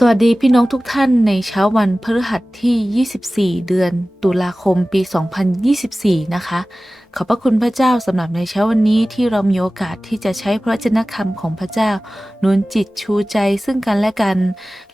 สวัสดีพี่น้องทุกท่านในเช้าวันพฤหัสที่ 24 เดือน ตุลาคมปี 2024 นะคะขอบพระคุณพระเจ้าสำหรับในเช้าวันนี้ที่เรามีโอกาสที่จะใช้พระวจนะคำของพระเจ้าหนุนจิตชูใจซึ่งกันและกัน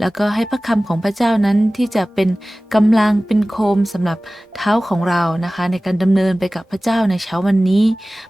แล้วก็ให้พระคำของพระเจ้านั้นที่จะเป็นกำลังเป็นโคมสำหรับเท้าของเรานะคะ ในการดำเนินไปกับพระเจ้าในเช้าวันนี้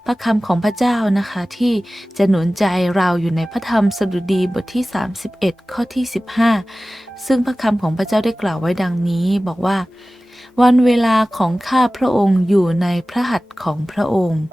พระคำของพระเจ้านะคะที่จะหนุนใจเราอยู่ในพระธรรมสดุดีบทที่ 31 ข้อที่ 15 ซึ่งพระคำของพระเจ้าได้กล่าวไว้ดังนี้บอกว่า วันเวลาของข้าพระองค์อยู่ในพระหัตถ์ของพระองค์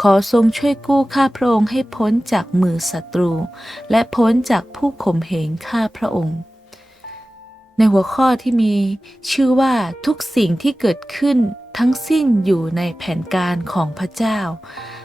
ขอทรงช่วยกู้ข้าพระองค์ให้พ้นจากมือศัตรู และพ้นจากผู้ข่มเหงข้าพระองค์ ในหัวข้อที่มีชื่อว่าทุกสิ่งที่เกิดขึ้นทั้งสิ้นอยู่ในแผนการของพระเจ้า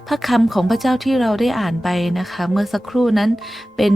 พระคำของพระเจ้าที่เราได้อ่านไปนะคะ เมื่อสักครู่นั้นเป็น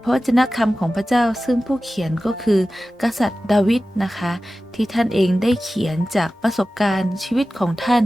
พระวจนะคำของพระเจ้า ซึ่งผู้เขียนก็คือกษัตริย์ดาวิดนะคะ ที่ท่านเองได้เขียนจากประสบการณ์ชีวิตของท่าน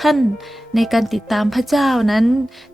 ท่านในการติดตามพระเจ้านั้น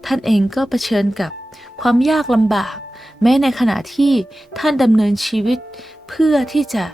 ท่านเองก็เผชิญกับความยากลำบาก แม้ในขณะที่ท่านดำเนินชีวิตเพื่อที่จะ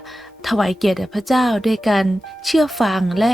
ถวายเกียรติแด่พระเจ้าโดยการเชื่อฟังและ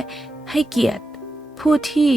ให้เกียรติผู้ที่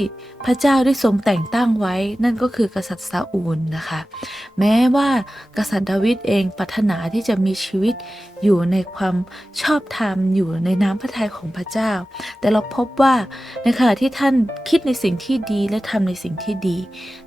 พระเจ้าได้ทรงแต่งตั้งไว้นั่นก็คือกษัตริย์ซาอูลนะคะ แม้ว่ากษัตริย์ดาวิดเองปรารถนาที่จะมีชีวิตอยู่ในความชอบธรรมอยู่ในน้ำพระทัยของพระเจ้า แต่เราพบว่าในขณะที่ท่านคิดในสิ่งที่ดีและทำในสิ่งที่ดี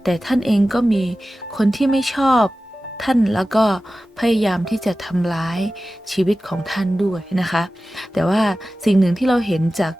แต่ท่านเองก็มีคนที่ไม่ชอบ ท่านแล้วก็พยายามที่จะทำร้ายชีวิตของท่านด้วยนะคะ แต่ว่าสิ่งหนึ่งที่เราเห็นจาก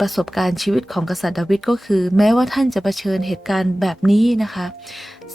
ประสบการณ์ชีวิตของกษัตริย์ดาวิดก็คือ แม้ว่าท่านจะเผชิญเหตุการณ์แบบนี้นะคะ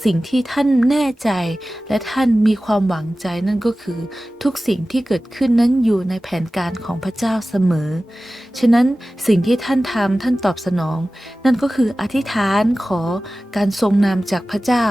สิ่งที่ท่านแน่ใจและท่านมีความหวังใจนั่นก็คือ ทุกสิ่งที่เกิดขึ้นนั้นอยู่ในแผนการของพระเจ้าเสมอ ฉะนั้นสิ่งที่ท่านทำท่านตอบสนอง นั่นก็คืออธิษฐานขอการทรงนำจากพระเจ้า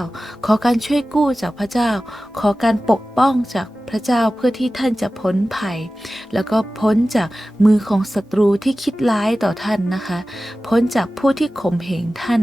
ขอการช่วยกู้จากพระเจ้า ขอการปกป้องจาก พระเจ้าเพื่อที่ท่านจะพ้นภัย แล้วก็พ้นจากมือของศัตรูที่คิดร้ายต่อท่านนะคะ พ้นจากผู้ที่ข่มเหงท่าน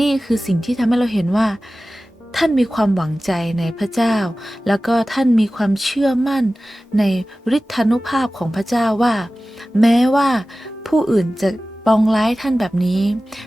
นี่คือสิ่งที่ทำให้เราเห็นว่า ท่านมีความหวังใจในพระเจ้า แล้วก็ท่านมีความเชื่อมั่นในฤทธานุภาพของพระเจ้าว่า แม้ว่าผู้อื่นจะปองร้ายท่านแบบนี้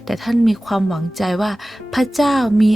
แต่ท่านมีความหวังใจว่าพระเจ้ามี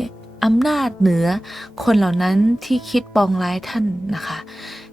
อำนาจเหนือ คนเหล่านั้นที่คิดปองร้ายท่านนะคะ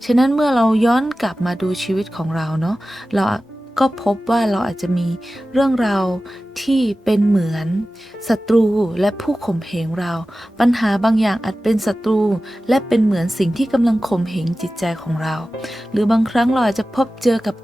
ฉะนั้นเมื่อเราย้อนกลับมาดูชีวิตของเราเนาะเรา ก็พบว่าเราอาจจะมีเรื่องราวที่เป็นเหมือนศัตรูและผู้ข่มเหงเรา ปัญหาบางอย่างอาจเป็นศัตรู และเป็นเหมือนสิ่งที่กำลังข่มเหงจิตใจของเรา หรือบางครั้งเราอาจจะพบเจอกับ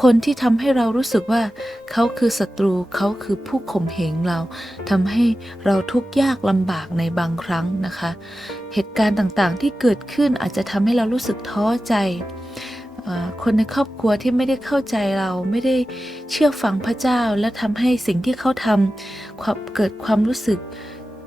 คนที่ทำให้เรารู้สึกว่า เขาคือศัตรูเขาคือผู้ข่มเหงเราทำให้เราทุกข์ยากลำบากในบางครั้งนะคะ เหตุการณ์ต่างๆที่เกิดขึ้นอาจจะทำให้เรารู้สึกท้อใจ คนในครอบครัวที่ไม่ได้เข้าใจเราไม่ได้เชื่อฟังพระเจ้า และทำให้สิ่งที่เขาทำเกิดความรู้สึก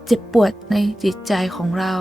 เจ็บปวดในจิตใจของเรา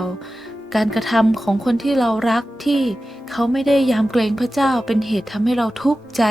การกระทำของคนที่เรารักที่เขาไม่ได้ยามเกรงพระเจ้าเป็นเหตุทำให้เราทุกข์ใจ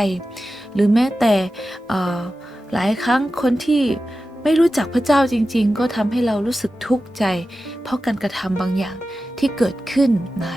หรือแม้แต่หลายครั้งคนที่ ไม่รู้จักพระเจ้าจริง ๆ ก็ทำให้เรารู้สึกทุกข์ใจ เพราะการกระทำบางอย่างที่เกิดขึ้นนะ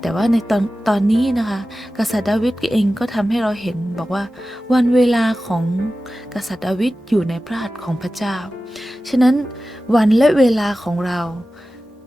แต่ว่าในตอนตอนนี้นะคะ กษัตริย์ดาวิดเองก็ทำให้เราเห็นบอกว่า วันเวลาของกษัตริย์ดาวิดอยู่ในพระหัตถ์ของพระเจ้า ฉะนั้นวันและเวลาของเรา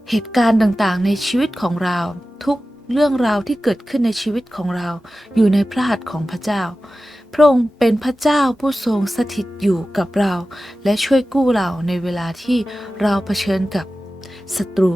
เหตุการณ์ต่างๆ ในชีวิตของเราทุกเรื่องราวที่เกิดขึ้นในชีวิตของเราอยู่ในพระหัตถ์ของพระเจ้า พระองค์เป็นพระเจ้าผู้ทรงสถิตอยู่กับเรา และช่วยกู้เราในเวลาที่เราเผชิญกับศัตรู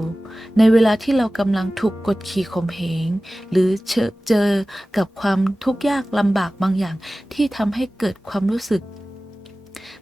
ในเวลาที่เรากำลังถูกกดขี่ข่มเหง หรือเจอเจอกับความทุกข์ยากลำบากบางอย่างที่ทำให้เกิดความรู้สึก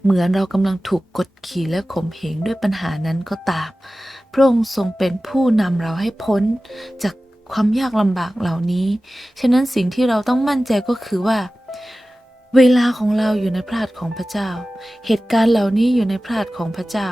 เหมือนเรากำลังถูกกดขี่และข่มเหงด้วยปัญหานั้นก็ตาม พระองค์ทรงเป็นผู้นำเราให้พ้นจากความยากลำบากเหล่านี้ ฉะนั้นสิ่งที่เราต้องมั่นใจก็คือว่า เวลาของเราอยู่ในพระหัตถ์ของพระเจ้า เหตุการณ์เหล่านี้อยู่ในพระหัตถ์ของพระเจ้า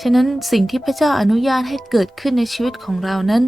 ฉะนั้นสิ่งที่พระเจ้าอนุญาตให้เกิดขึ้นในชีวิตของเรานั้น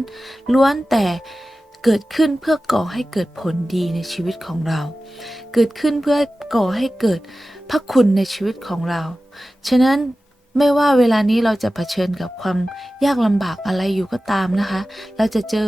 ล้วนแต่เกิดขึ้นเพื่อก่อให้เกิดผลดีในชีวิตของเรา เกิดขึ้นเพื่อก่อให้เกิดพระคุณในชีวิตของเรา ฉะนั้นไม่ว่าเวลานี้เราจะเผชิญกับความยากลำบากอะไรอยู่ก็ตามนะคะ เราจะเจอ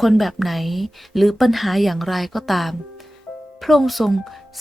คนแบบไหน หรือปัญหาอย่างไรก็ตาม ระองค์ทรง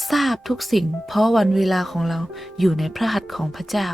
ทราบทุกสิ่ง เพราะวันเวลาของเราอยู่ในพระหัตถ์ของพระเจ้า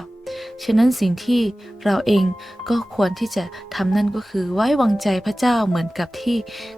ฉะนั้นสิ่งที่เราเองก็ควรที่จะทำนั่นก็คือไว้วางใจพระเจ้าเหมือนกับที่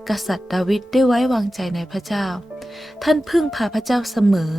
กษัตริย์ดาวิดได้ไว้วางใจในพระเจ้า ท่านพึ่งพาพระเจ้าเสมอ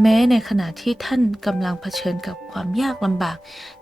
แม้ในขณะที่ท่านกำลังเผชิญกับความยากลำบาก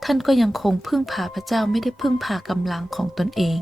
ท่านก็ยังคงพึ่งพาพระเจ้าไม่ได้พึ่งพากำลังของตนเอง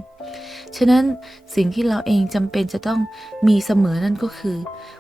ฉะนั้นสิ่งที่เราเองจำเป็นจะต้องมีเสมอนั่นก็คือ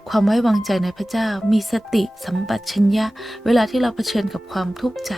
ความไว้วางใจในพระเจ้า มีสติสัมปชัญญะ เวลาที่เราเผชิญกับความทุกข์ใจ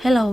ให้เรา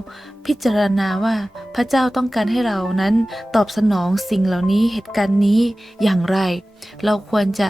พิจารณาว่าพระเจ้าต้องการให้เรานั้นตอบสนองสิ่งเหล่านี้เหตุการณ์นี้อย่างไร เราควรจะ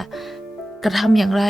ระทำอย่างไร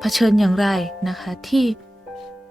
เผชิญอย่างไรนะคะที่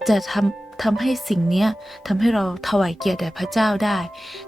จะทำทำให้สิ่งนี้ทำให้เราถวายเกียรติแด่พระเจ้าได้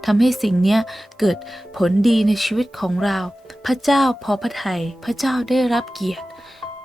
ทำให้สิ่งนี้เกิดผลดีในชีวิตของเรา พระเจ้าพอพระทัยพระเจ้าได้รับเกียรติ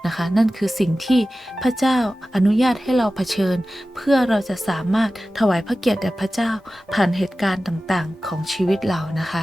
นะคะนั่นคือสิ่งที่พระเจ้าอนุญาตให้เราเผชิญ เพื่อเราจะสามารถถวายพระเกียรติแด่พระเจ้าผ่านเหตุการณ์ต่างๆ ของชีวิตเรานะคะ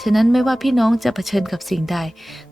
ฉะนั้นไม่ว่าพี่น้องจะเผชิญกับสิ่งใด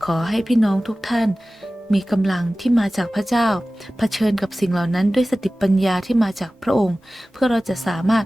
ขอให้พี่น้องทุกท่าน มีกำลังที่มาจากพระเจ้าเผชิญกับสิ่งเหล่านั้นด้วยสติปัญญาที่มาจากพระองค์ เพื่อเราจะสามารถ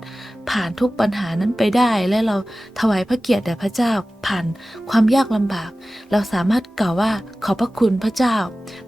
ผ่านทุกปัญหานั้นไปได้ และเราถวายพระเกียรติแด่พระเจ้า ผ่านความยากลำบาก เราสามารถกล่าวว่าขอบพระคุณพระเจ้า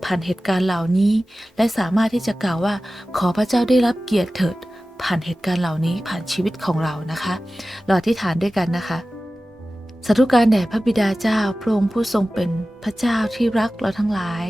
ผ่านเหตุการณ์เหล่านี้ และสามารถที่จะกล่าวว่าขอพระเจ้าได้รับเกียรติเถิด ผ่านเหตุการณ์เหล่านี้ผ่านชีวิตของเรานะคะเราอธิษฐานด้วยกันนะคะ สาธุการแด่พระบิดาเจ้าพระองค์ผู้ทรงเป็นพระเจ้าที่รักเราทั้งหลาย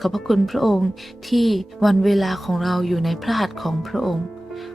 ขอบพระคุณพระองค์ที่วันเวลาของเราอยู่ในพระหัตถ์ของพระองค์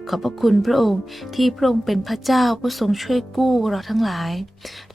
ขอบพระคุณพระองค์ที่พระองค์เป็นพระเจ้าผู้ทรงช่วยกู้เราทั้งหลาย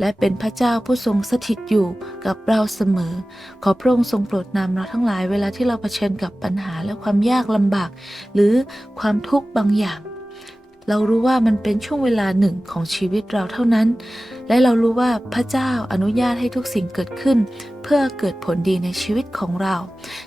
และเป็นพระเจ้าผู้ทรงสถิตอยู่กับเราเสมอ ขอพระองค์ทรงโปรดนำเราทั้งหลาย เวลาที่เราเผชิญกับปัญหาและความยากลำบาก หรือความทุกข์บางอย่าง เรารู้ว่ามันเป็นช่วงเวลาหนึ่งของชีวิตเราเท่านั้น และเรารู้ว่าพระเจ้าอนุญาตให้ทุกสิ่งเกิดขึ้น เพื่อเกิดผลดีในชีวิตของเรา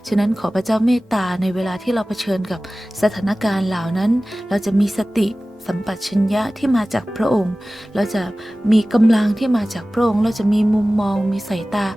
ฉะนั้นขอพระเจ้าเมตตาในเวลาที่เราเผชิญกับสถานการณ์เหล่านั้น เราจะมีสติ สัมปชัญญะที่มาจากพระองค์ เราจะมีกำลังที่มาจากพระองค์ เราจะมีมุมมองมีสายตา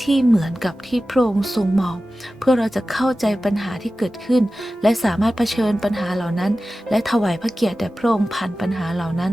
ที่เหมือนกับที่พระองค์ทรงมอง เพื่อเราจะเข้าใจปัญหาที่เกิดขึ้น และสามารถเผชิญปัญหาเหล่านั้น และถวายพระเกียรติแด่พระองค์ผ่านปัญหาเหล่านั้น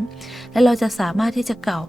และเราจะสามารถที่จะเก่า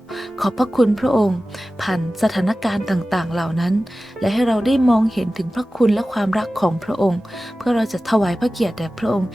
ขอบพระคุณพระองค์ ผ่านสถานการณ์ต่างๆ เหล่านั้น และให้เราได้มองเห็นถึงพระคุณและความรักของพระองค์ เพื่อเราจะถวายพระเกียรติแด่พระองค์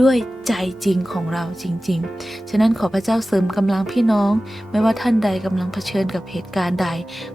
ด้วยใจจริงของเราจริง ๆฉะนั้นขอพระเจ้าเสริมกำลังพี่น้อง ไม่ว่าท่านใดกำลังเผชิญกับเหตุการณ์ใด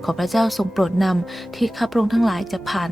ขอพระเจ้าทรงโปรดนำที่ข้าพระองค์ทั้งหลายจะผ่าน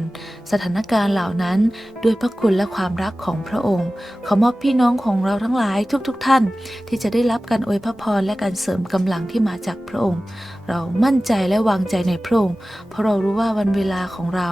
สถานการณ์เหล่านั้นด้วยพระคุณและความรักของพระองค์ ขอมอบพี่น้องของเราทั้งหลายทุกๆทท่าน ที่จะได้รับการอวยพระพรและการเสริมกำลังที่มาจากพระองค์ เรามั่นใจและวางใจในพระองค์ เพราะเรารู้ว่าวันเวลาของเรา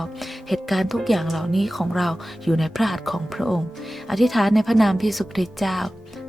เหตุการณ์ทุกอย่างเหล่านี้ของเราอยู่ในพระหัตถ์ของพระองค์ อธิษฐานในพระนามพระเยซูคริสต์เจ้า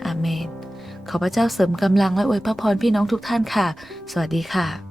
อาเมน ขอพระเจ้าเสริมกำลังและอวยพระพรพี่น้องทุกท่านค่ะ สวัสดีค่ะ